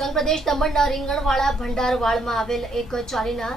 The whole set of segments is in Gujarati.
સંઘ પ્રદેશ દમણના રીંગણવાળા ભંડારવાળમાં આવેલ એક ચાલીના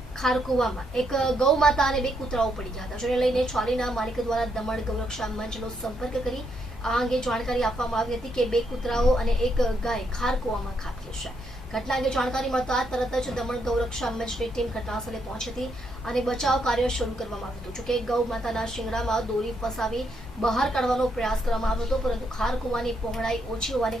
ખારકુવામાં એક ગૌ માતા અને બે કૂતરાઓ પડી ગયા હતા. જેને લઈને ચાલીના માલિક દ્વારા દમણ ગૌરક્ષા મંચનો સંપર્ક કરી આ અંગે જાણકારી આપવામાં આવી હતી કે બે કૂતરાઓ અને એક ગાય ખારકુવામાં ખાબકી છે. ઘટના અંગે જાણકારી મળતા તરત જ દમણ ગૌરક્ષા મંચની ટીમ ઘટનાસ્થળે પહોંચી હતી અને બચાવ કાર્ય શરૂ કરવામાં આવ્યું હતું. જોકે ગૌ માતાના શિંગડામાં દોરી ફસાવી બહાર કાઢવાનો પ્રયાસ કરવામાં આવ્યો હતો, પરંતુ ખાર કૂવાની પહોળાઈ ઓછી હોવાને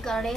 કારણે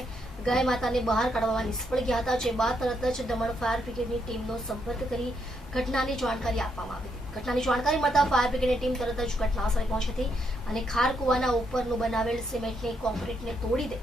ગાય માતાને બહાર કાઢવામાં નિષ્ફળ ગયા હતા, જે બાદ તરત જ દમણ ફાયર બ્રિગેડની ટીમનો સંપર્ક કરી ઘટનાની જાણકારી આપવામાં આવી હતી. ઘટનાની જાણકારી મળતા ફાયર બ્રિગેડની ટીમ તરત જ ઘટનાસ્થળે પહોંચી હતી અને ખાર કૂવાના ઉપરનું બનાવેલ સિમેન્ટની કોન્ક્રીટને તોડી દે.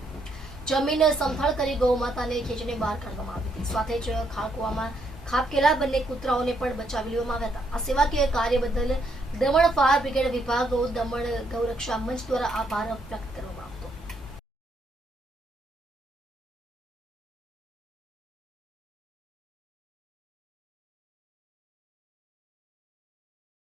જમીન સમથળ કરી ગૌ માતાને ખેંચીને બહાર કાઢવામાં આવી હતી. સાથે જ ખારકુવામાં ખાબકેલા બંને કૂતરાઓને પણ બચાવી લેવામાં આવ્યા હતા. આ સેવાકીય કાર્ય બદલ દમણ ફાયર બ્રિગેડ વિભાગો દમણ ગૌરક્ષા મંચ દ્વારા આભાર વ્યક્ત કરવામાં